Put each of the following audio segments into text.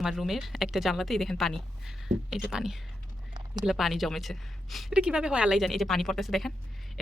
আমার রুমের একটা জানলাতেই দেখেন পানি। এই যে পানি। এগুলো পানি জমেছে। এটা কীভাবে হয় আল্লাহ জানি। এই যে পানি পড়তেছে, দেখেন।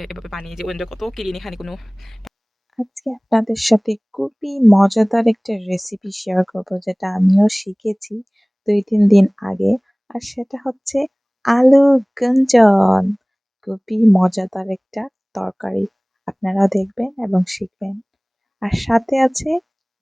এভাবে পানি যে উইন্ডো কত ক্লিন, এখানে কোনো আজকে আপনাদের সাথে খুবই মজাদার একটা রেসিপি শেয়ার করব, যেটা আমিও শিখেছি দুই, তিন দিন আগে। আর সেটা হচ্ছে আলু গঞ্জন। খুবই মজাদার একটা তরকারি। আপনারা দেখবেন এবং শিখবেন। আর সাথে আছে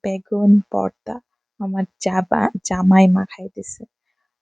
বেগুন ভর্তা আমার জাবা জামাই মাখাই দিছে।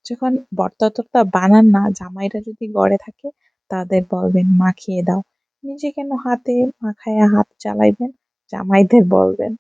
যখন ভর্তা টর্তা বানান না জামাইরা যদি ঘরে থাকে তাদের বলবেন মাখিয়ে দাও। নিজে কেন হাতে মাখায়া হাত চালাইবেন? জামাইদের বলবেন।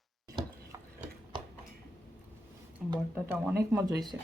ভর্তাটা অনেক মজা হয়েছে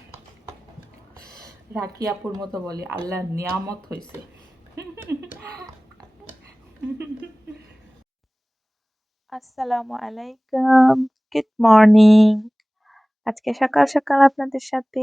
রাখি আপুর মতো বলি আল্লাহ নিয়ামত হয়েছে আসসালামু আলাইকুম। Good morning. আজকে সকাল সকাল আপনাদের সাথে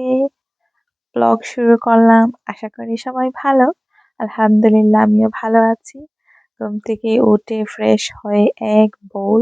ব্লগ শুরু করলাম। আশা করি সবাই ভালো। আলহামদুলিল্লাহ, আমিও ভালো আছি। ঘুম থেকে উঠে ফ্রেশ হয়ে এক বোল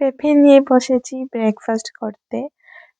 পেঁপে নিয়ে বসেছি ব্রেকফাস্ট করতে।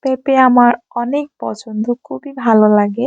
পেঁপে আমার অনেক পছন্দ, খুবই ভালো লাগে।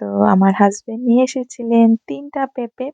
তো আমার হাজবেন্ড নিয়ে এসেছিলেন তিনটা পেঁপে।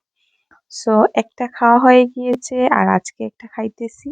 সো একটা খাওয়া হয়ে গিয়েছে আর আজকে একটা খাইতেছি।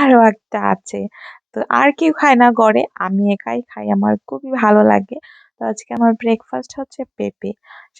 আরও একটা আছে। তো আর কেউ খায় না গড়ে। আমি একাই খাই, আমার খুবই ভালো লাগে। তো আজকে আমার ব্রেকফাস্ট হচ্ছে পেঁপে।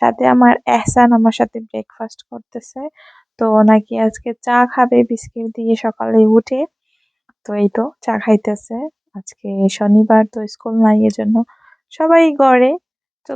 সাথে আমার এহসান আমার সাথে ব্রেকফাস্ট করতেছে। তো নাকি আজকে চা খাবে, বিস্কিট দিয়ে সকালে উঠে। তো এই তো, চা খাইতেছে। আজকে শনিবার, তো স্কুল নাই, এজন্য সবাই গড়ে। তো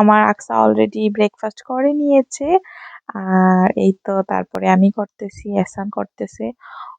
আমার আকসা অলরেডি ব্রেকফাস্ট করে নিয়েছে। আর এই তো তারপরে আমি করতেছি এহসান করতেছে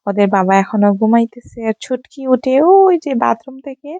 ওদের বাবা এখনও ঘুমাইতেছে আর ছুটকি উঠে ওই যে বাথরুম থেকে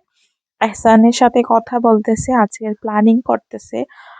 এহসানের সাথে কথা বলতেছে আজকের প্ল্যানিং করতেছে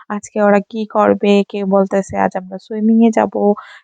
আজকে ওরা কি করবে কেউ বলতেছে আজ আমরা সুইমিং এ যাব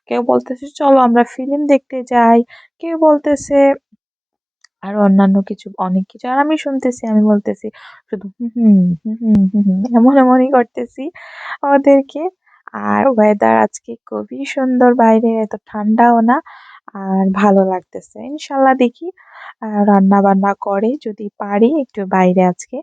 কেউ বলতেছে চলো আমরা ফিল্ম দেখতে যাই কেউ বলতেছে আর অন্যান্য কিছু অনেক কিছু আর আমি শুনতেছি আমি বলতেছি শুধু হুম হুম হুম হুম এমন এমনই করতেছি ওদেরকে আর ওয়েদার আজকে খুবই সুন্দর বাইরে, এত ঠান্ডাও না আর ভালো লাগতেছে। ইনশাল্লাহ দেখি রান্না বান্না করে যদি পারি একটু বাইরে আজকে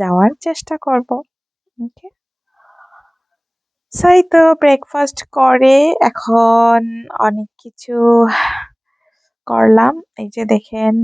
যাওয়ার চেষ্টা করব। ওকে সেই তো ব্রেকফাস্ট করে এখন অনেক কিছু করলাম। এই যে দেখেন,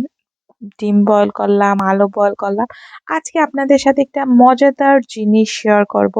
ডিম বয়েল করলাম, আলু বয়েল করলাম। আজকে আপনাদের সাথে একটা মজাদার জিনিস শেয়ার করব।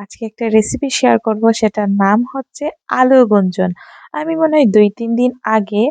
আজকে একটা রেসিপি শেয়ার করব, সেটার নাম হচ্ছে আলু গুঞ্জন। আমি মনে হয় দুই, তিন দিন আগে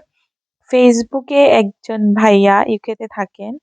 ফেসবুকে একজন ভাইয়া ইউকেতে থাকেন,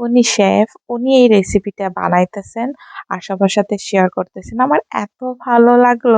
উনি শেফ উনি এই রেসিপিটা বানাইতেছেন আর সবার সাথে শেয়ার করতেছেন। আমার এত ভালো লাগল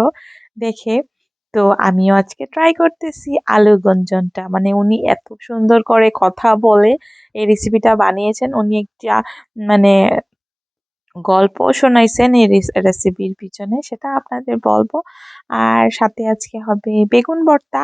দেখে, তো আমিও আজকে ট্রাই করতেছি আলু গঞ্জনটা। মানে উনি এত সুন্দর করে কথা বলে, এই রেসিপিটা বানিয়েছেন। উনি একটা মানে গল্প শোনাইছেন এই রেসিপির পিছনে, সেটা আপনাদের বলব। আর সাথে আজকে হবে বেগুন ভর্তা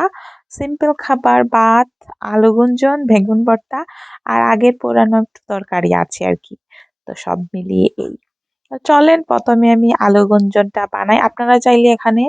সিম্পল খাবার, ভাত, আলু গুঞ্জন, বেগুন ভর্তা, আর আগের পুরানো একটু তরকারি আছে আর কি। তো সব মিলিয়ে এই। চলেন, প্রথমে আমি আলু গুঞ্জনটা বানাই। আপনারা চাইলে এখানে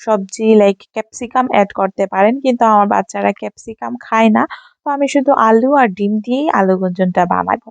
সবজি লাইক ক্যাপসিকাম অ্যাড করতে পারেন, কিন্তু আমার বাচ্চারা ক্যাপসিকাম খায় না। তো আমি শুধু আলু আর ডিম দিয়েই আলু গুঞ্জনটা বানাবো।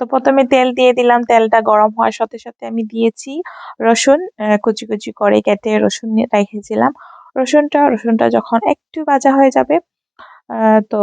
তো প্রথমে তেল দিয়ে দিলাম। তেলটা গরম হওয়ার সাথে সাথে আমি দিয়েছি রসুন কুচি কুচি করে কেটে রসুন রেখেছিলাম। রসুনটা রসুনটা যখন একটু ভাজা হয়ে যাবে তো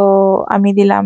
আমি দিলাম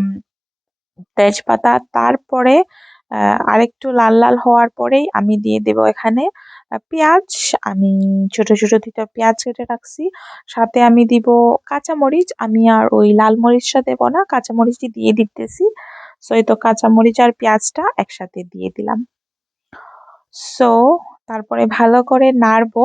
তেজপাতা। তারপরে আরেকটু লাল লাল হওয়ার পরেই আমি দিয়ে দেব এখানে পেঁয়াজ। আমি ছোট ছোট দুটো পেঁয়াজ কেটে রাখছি। সাথে আমি দিব কাঁচামরিচ। আমি আর ওই লাল মরিচটা দেবো না, কাঁচামরিচই দিয়ে দিতেছি। সো এই তো কাঁচামরিচ আর পেঁয়াজটা একসাথে দিয়ে দিলাম। সো তারপরে ভালো করে নাড়বো।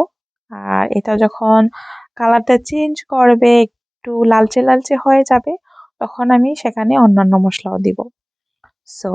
আর এটা যখন কালারটা চেঞ্জ করবে, একটু লালচে লালচে হয়ে যাবে, তখন আমি সেখানে অন্যান্য মশলাও দিব। সো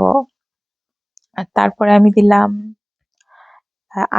তারপরে আমি দিলাম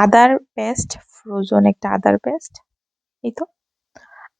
আদার পেস্ট, ফ্রোজন একটা আদার পেস্ট। এই তো।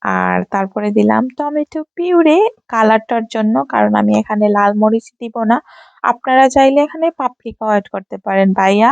আর তারপরে দিলাম টমেটো পিউরে কালারটার জন্য, কারণ আমি এখানে লাল মরিচ দিব না। আপনারা চাইলে এখানে পাপরিকা অ্যাড করতে পারেন। ভাইয়া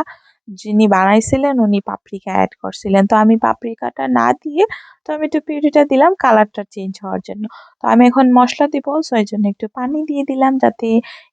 যিনি বানাইছিলেন, উনি পাপরিকা অ্যাড করছিলেন। তো আমি পাপড়িকাটা না দিয়ে টমেটো পিউরিটা দিলাম, কালারটা চেঞ্জ হওয়ার জন্য। তো আমি এখন মশলা দিব সো এই জন্য একটু পানি দিয়ে দিলাম যাতে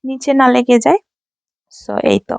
নিচে না লেগে যায়। সো এই তো,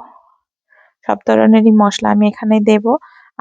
সব ধরনেরই মশলা আমি এখানে দেব।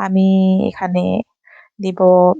আমি এখানে দিব,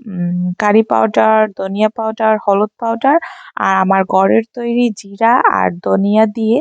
উম, কারি পাউডার ধনিয়া পাউডার হলুদ পাউডার আর আমার ঘরের তৈরি জিরা আর ধনিয়া দিয়ে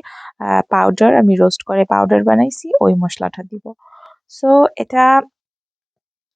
পাউডার আমি রোস্ট করে পাউডার বানাইছি, ওই মশলাটা দিব। সো এটা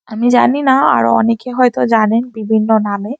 আমি জানি না, আরও অনেকে হয়তো জানেন বিভিন্ন নামে,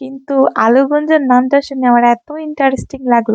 কিন্তু আলুগঞ্জের নামটা শুনে আমার এত ইন্টারেস্টিং লাগল।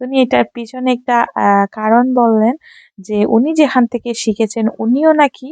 উনি এটার পিছনে একটা কারণ বললেন যে, উনি যেখান থেকে শিখেছেন, উনিও নাকি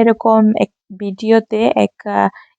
এরকম এক ভিডিওতে এক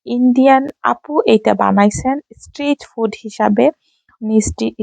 ইন্ডিয়ান আপু এটা বানাইছেন স্ট্রিট ফুড হিসাবে। উনি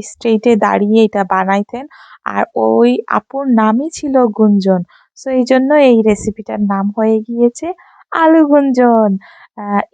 স্ট্রিটে দাঁড়িয়ে এটা বানাইতেন। আর ওই আপুর নামই ছিল গুঞ্জন। সো এই জন্য এই রেসিপিটার নাম হয়ে গিয়েছে আলু গুঞ্জন।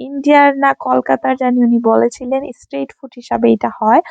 ইন্ডিয়ার না কলকাতার জানি উনি বলেছিলেন স্ট্রিট ফুড হিসাবে এটা হয়।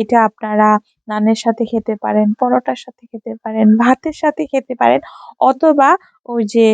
এটা আপনারা নানের সাথে খেতে পারেন, পরোটার সাথে খেতে পারেন, ভাতের সাথে খেতে পারেন। অথবা ওই যে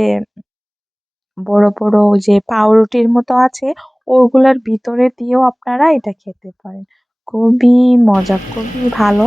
বড় বড় যে পাউরুটির মতো আছে ওগুলার ভিতরে দিয়েও আপনারা এটা খেতে পারেন। খুবই মজা খুবই ভালো।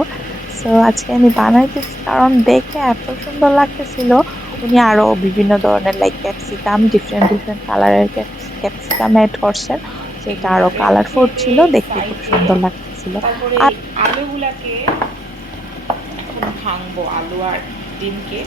সো আজকে আমি বানাইতেছি কারণ দেখে এত সুন্দর লাগতেছিল। উনি আরও বিভিন্ন ধরনের লাইক ক্যাপসিকাম ডিফারেন্ট ডিফারেন্ট কালারের ক্যাপসিকাম অ্যাড করছেন। সেটা আরও কালারফুল ছিল দেখতে খুব সুন্দর লাগতেছিল। আর আলুগুলাকে ভাঙবো আলু আর ডিমকে।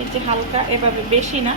এই যে হালকা এভাবে বেশি না।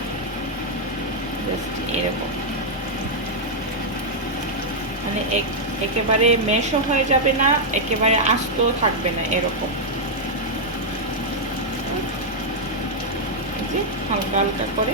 জাস্ট এরকম। মানে এক- একেবারে মেশও হয়ে যাবে না, একেবারে আস্ত থাকবে না এরকম। হালকা হালকা করে।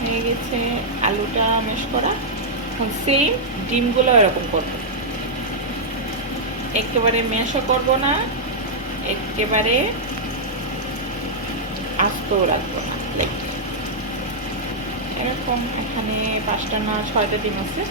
হয়ে গেছে আলুটা মেশ করা। সেম ডিমগুলো এরকম করব। একেবারে মেশো করব না, একেবারে আস্তও রাখব না এরকম এখানে পাঁচটা না ছয়টা ডিম আছে।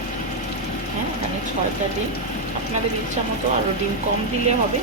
হ্যাঁ এখানে ছয়টা ডিম। আপনাদের ইচ্ছা মতো আরও ডিম কম দিলে হবে।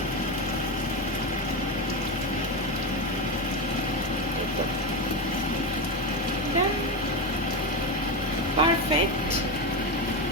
পারফেক্ট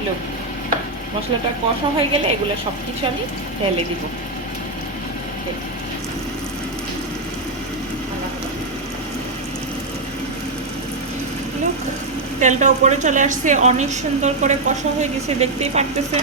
লুক মশলাটা কষা হয়ে গেলে এগুলো সব কিছু আমি ঢেলে দিব। তেলটা উপরে চলে আসছে, অনেক সুন্দর করে কষা হয়ে গেছে, দেখতেই পারতেছে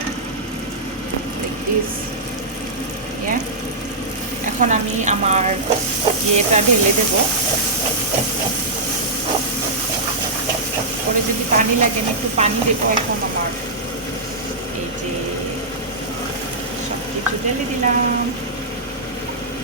এখন আমি আমার ইয়েটা ঢেলে দেব। পরে যদি পানি লাগে, আমি একটু পানি দেবো এখন আমার। সব কিছু ঢেলে দিলাম।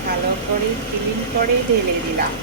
ভালো করে ক্লিন করে ঢেলে দিলাম।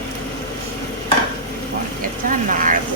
এটা নাড়ব।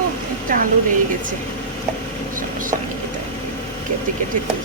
ও একটা আলু রয়ে গেছে। সমস্যা নেই কেটে কেটে দিই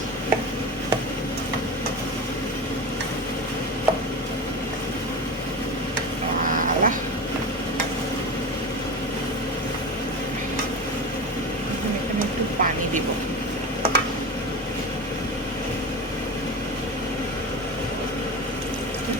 আলা এখন এখানে একটু পানি দিব।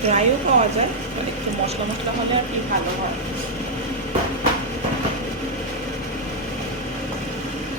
ড্রাইও পাওয়া যায় একটু মশলা মশলা হলে আর কি ভালো হয়।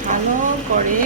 ভালো করে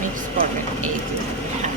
মিক্স করবেন। এই যে হ্যাঁ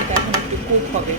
এটা এখন একটু কুক হবে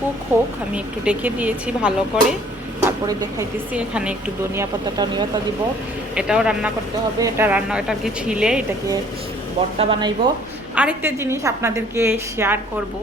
কুক হোক, আমি একটু ডেকে দিয়েছি ভালো করে। তারপরে দেখাইতেছি, এখানে একটু ধনিয়া পাতাটা টনিয়া পাতা দিব। এটাও রান্না করতে হবে, এটা রান্না, এটাকে ছিলে, এটাকে ভর্তা বানাইবো। আরেকটা জিনিস আপনাদেরকে শেয়ার করব।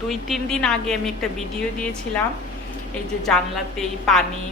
দুই, তিন দিন আগে আমি একটা ভিডিও দিয়েছিলাম, এই যে জানলাতেই পানি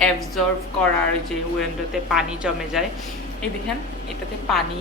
অ্যাবজর্ভ করার যে উইন্ডোতে পানি জমে যায়। এই দেখেন, এটাতে পানি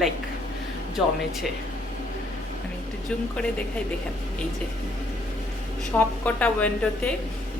লাইক জমেছে। জুম করে দেখাই, দেখেন, এই যে সব কটা উইন্ডোতে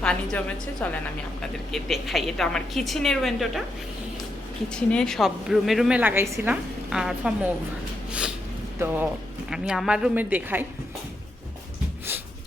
পানি জমেছে। চলেন আমি আপনাদেরকে দেখাই। এটা আমার কিচেনের উইন্ডোটা কিচেনে সব রুমে রুমে লাগাইছিলাম, আর ফর মুভ তো আমি আমার রুমে দেখাই।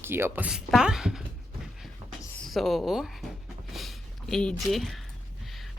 কি অবস্থা? সো এই যে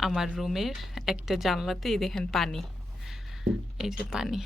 আমার রুমের একটা জানলাতেই দেখেন পানি। এই যে পানি।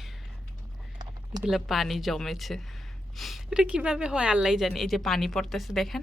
এগুলো পানি জমেছে। এটা কীভাবে হয় আল্লাহ জানি। এই যে পানি পড়তেছে, দেখেন?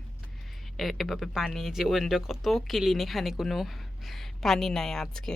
এভাবে পানি যে উইন্ডো কত ক্লিন এখানে কোনো পানি নাই আজকে।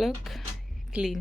লোক ক্লিন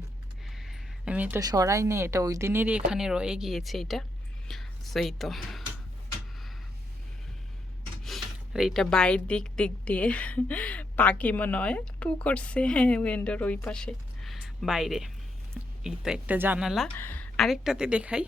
আমি এটা সরাই নেই, এটা ওই দিনেরই এখানে রয়ে গিয়েছে এটা। সেই তো। আর এটা বাইরের দিক দিক দিয়ে পাখি মনে হয় পু করছে হ্যাঁ উইন্ডোর ওই পাশে। বাইরে। এই তো একটা জানালা। আরেকটাতে দেখাই।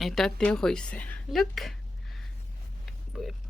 এটাতেও হয়েছে লুক,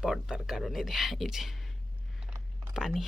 পর্দার কারণে দেখা, এই যে পানি।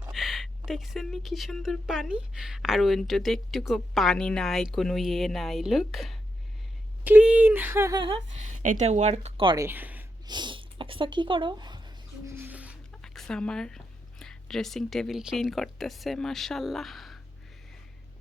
দেখছেন নি কি সুন্দর পানি? আর উইন্ডোতে একটুকু পানি নাই, কোনো ইয়ে নাই, লুক। ক্লিন। এটা ওয়ার্ক করে। আকসা, কি করো? আকসা আমার ড্রেসিং টেবিল ক্লিন করতেছে, মাশাল্লাহ।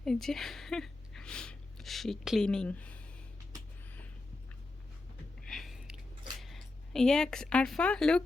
এই যে। She cleaning yucks Arfa look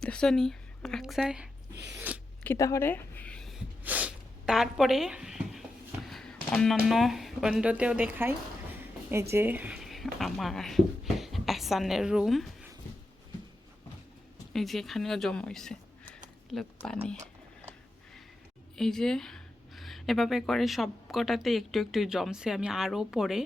দেখছনি আকসায় কি তাহলে তারপরে অন্যান্য উইন্ডোতেও দেখাই এই যে আমার অ্যাসানের রুম এই যে এখানেও জমা হয়েছে লোক পানি। এই যে এভাবে করে সব কটাতে একটু একটু জমছে। আমি আরও পরে,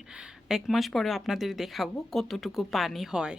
এক মাস পরে আপনাদের দেখাবো কতটুকু পানি হয়।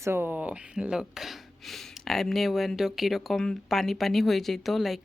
সো লোক এমনি উইন্ডো কীরকম পানি পানি হয়ে যেত লাইক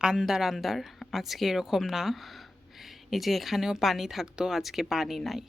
আন্দার আন্দার। আজকে এরকম না। এই যে এখানেও পানি থাকতো, আজকে পানি নাই।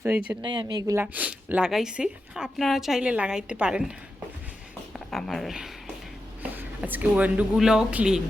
তো এই জন্যই আমি এগুলা লাগাইছি। আপনারা চাইলে লাগাইতে পারেন। আমার আজকে উইন্ডোগুলোও ক্লিন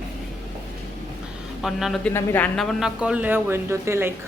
অন্যান্য দিন আমি রান্না বান্না করলে উইন্ডোতে লাইক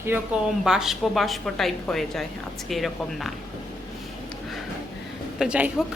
কীরকম বাষ্প বাষ্প টাইপ হয়ে যায়। আজকে এরকম না। তো যাই হোক,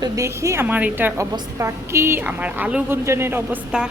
তো দেখি আমার এটার অবস্থা কি, আমার আলু গুঞ্জনের অবস্থা।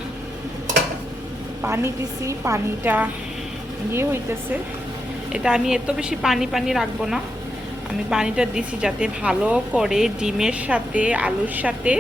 পানি দিছি, পানিটা ইয়ে হইতেছে। এটা আমি এত বেশি পানি পানি রাখব না। আমি পানিটা দিছি যাতে ভালো করে ডিমের সাথে, আলুর সাথে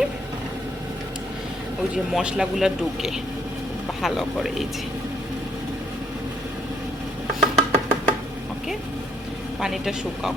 ওই যে মশলাগুলো ঢুকে। ভালো করে, এই যে। ওকে পানিটা শুকাক।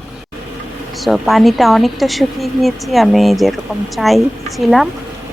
সো পানিটা অনেকটা শুকিয়ে গিয়েছি, আমি যেরকম চাইছিলাম,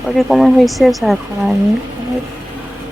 ওরকমই হয়েছে এখন আমি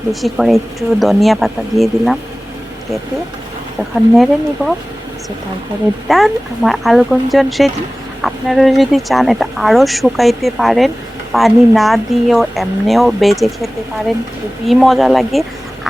বেশি করে একটু ধনিয়া পাতা দিয়ে দিলাম কেটে যখন নেড়ে নিব। সো তারপরে ডান আমার আলু গঞ্জন রেডি আপনারা যদি চান এটা আরও শুকাইতে পারেন পানি না দিয়েও এমনিও বেজে খেতে পারেন। খুবই মজা লাগে,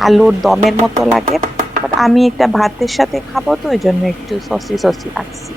আলুর দমের মতো লাগে। বাট আমি একটা ভাতের সাথে খাব তো, ওই জন্য একটু সসি সসি রাখছি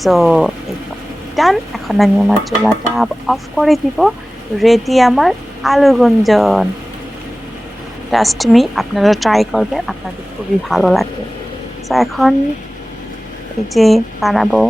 সো এই ডান এখন আমি আমার চুলাটা অফ করে দিব। রেডি আমার আলু গুঞ্জন। ট্রাস্ট মি আপনারা ট্রাই করবেন, আপনাদের খুবই ভালো লাগবে। সো এখন এই যে বানাবো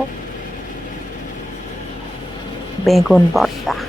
বেগুন হুম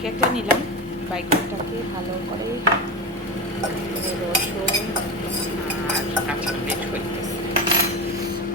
কেটে নিলাম। বাইগুনটাকে ভালো করে রসুন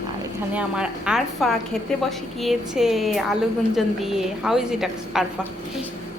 আর এখানে আমার আরফা খেতে বসে গিয়েছে আলু গুঞ্জন দিয়ে। How is it Arfa?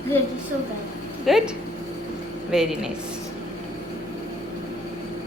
Good, good. Good very nice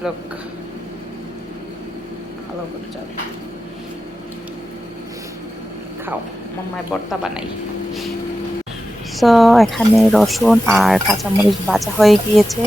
লোক ভালো করে যাবে খাও। মাম্মায় ভর্তা বানাই। সো এখানে রসুন আর কাঁচামরিচ ভাজা হয়ে গিয়েছে।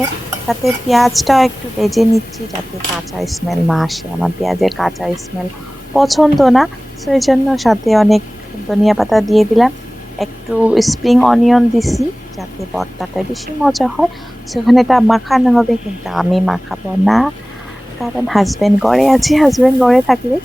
তাতে পেঁয়াজটাও একটু ভেজে নিচ্ছি যাতে কাঁচা স্মেল না আসে। আমার পেঁয়াজের কাঁচা স্মেল পছন্দ না সো এই জন্য সাথে অনেক ধনিয়া পাতা দিয়ে দিলাম। একটু স্প্রিং অনিয়ন দিছি যাতে ভর্তাটা বেশি মজা হয়। সেখানে এটা মাখানো হবে কিন্তু আমি মাখাবো না। কারণ হাজব্যান্ড ঘরে আছে হাজব্যান্ড ঘরে থাকলে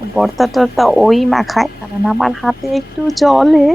ভর্তা টর্তা ওই মাখায়, কারণ আমার হাতে একটু জলে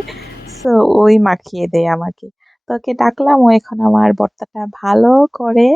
সো ওই মাখিয়ে দেয় আমাকে। তোকে ডাকলাম, ও এখন আমার ভর্তাটা ভালো করে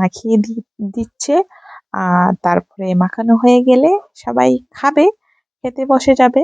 মাখিয়ে দিচ্ছে। আর তারপরে মাখানো হয়ে গেলে সবাই খাবে, খেতে বসে যাবে।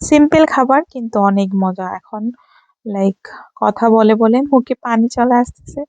সিম্পল খাবার, কিন্তু অনেক মজা। এখন লাইক কথা বলে বলে মুখে পানি চলে আসতেছে।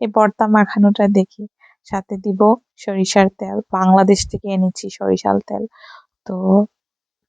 এই ভর্তা মাখানোটা দেখি। সাথে দিব সরিষার তেল। বাংলাদেশ থেকে এনেছি সরিষার তেল। তো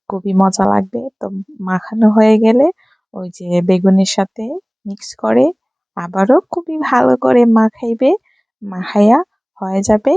খুবই মজা লাগবে। তো মাখানো হয়ে গেলে ওই যে বেগুনের সাথে মিক্স করে আবারও খুবই ভালো করে মাখাইবে, মাখাইয়া হয়ে যাবে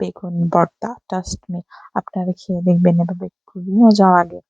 বেগুন ভর্তা ট্রাস্ট মি আপনারা খেয়ে দেখবেন, এভাবে খুবই মজা লাগে।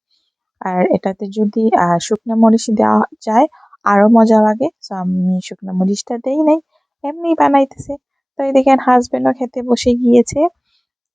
আর এটাতে যদি শুকনো মরিচ দেওয়া যায় আরও মজা লাগে। তো আমি শুকনো মরিচটা দেই নাই, এমনি বানাইতেছে। তো এই দেখেন হাজবেন্ডও খেতে বসে গিয়েছে।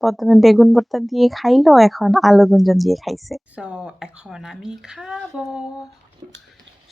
প্রথমে বেগুন ভর্তা দিয়ে খাইলো, এখন আলু গুঞ্জন দিয়ে খাইছে। তো এখন আমি খাব।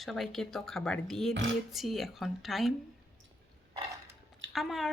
সবাইকে তো খাবার দিয়ে দিয়েছি, এখন টাইম আমার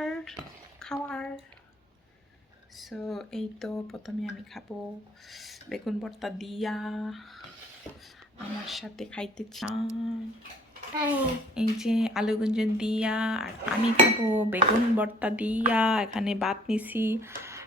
খাওয়ার। সো এই তো প্রথমে আমি খাব বেগুন ভর্তা দিয়া। আমার সাথে খাইতে চান। এই যে আলু গুঞ্জন দিয়া, আর আমি খাব বেগুন ভর্তা দিয়া, এখানে ভাত নিছি,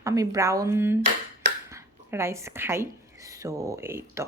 আমি ব্রাউন রাইস খাই। সো এই তো।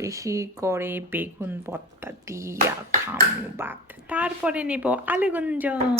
বেশি করে বেগুন ভর্তা দিয়া খামু ভাত। তারপরে নেব আলু গুঞ্জন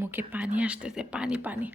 মুখে পানি আসতেছে, পানি পানি।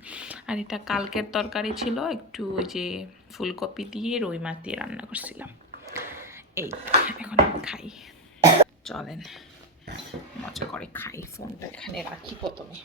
আর এটা কালকের তরকারি ছিল, একটু ওই যে ফুলকপি দিয়ে রুই মাছ দিয়ে রান্না করছিলাম। এই, এখন আমি খাই। চলেন। মজা করে খাই ফোনটা এখানে রাখি প্রথমে.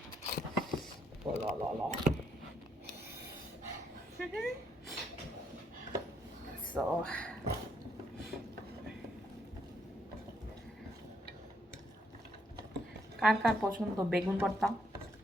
কার কার পছন্দ? বেগুন ভর্তা?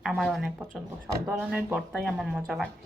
আমার অনেক পছন্দ। সব ধরনের ভর্তাই আমার মজা লাগে।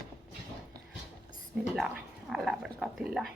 বিসমিল্লাহ আল্লাহ বরকাতিল্লাহ।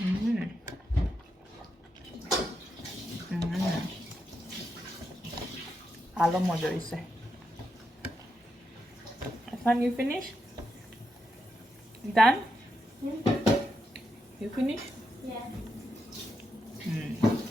হুম। হুম ভালো মজা হয়েছে এখন you finish done you finish Yeah.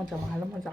হুম ভালো মজা ভালো মজা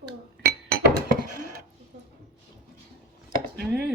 Cool. হুম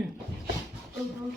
Mhm.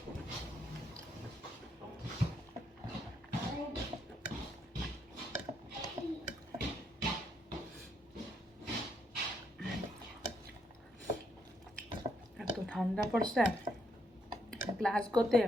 এত ঠান্ডা পড়ছে গ্লাসগোতে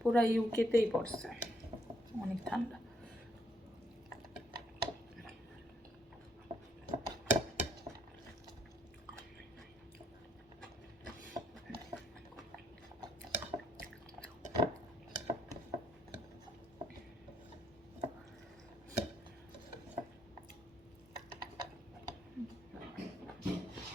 পুরা ইউকেতেই পড়ছে অনেক ঠান্ডা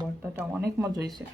ভর্তাটা অনেক মজা হয়েছে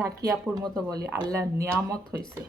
রাখি আপুর মতো বলি, আল্লাহ নিয়ামত হয়েছে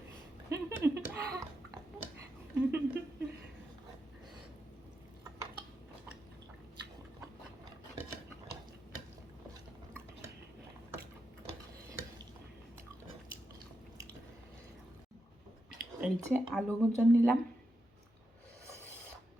এই যে আলু গুঞ্জন নিলাম।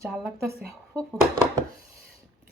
যা লাগতেছে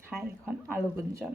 খাই এখন আলু গুঞ্জন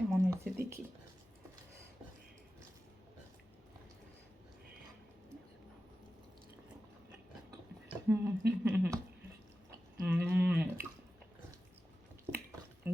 কেমন হয়েছে দেখি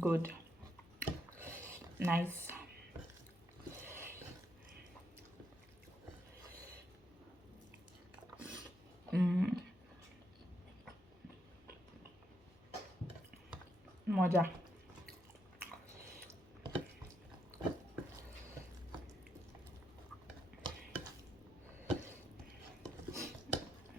গুড নাইস মজা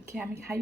ওকে আমি খাই।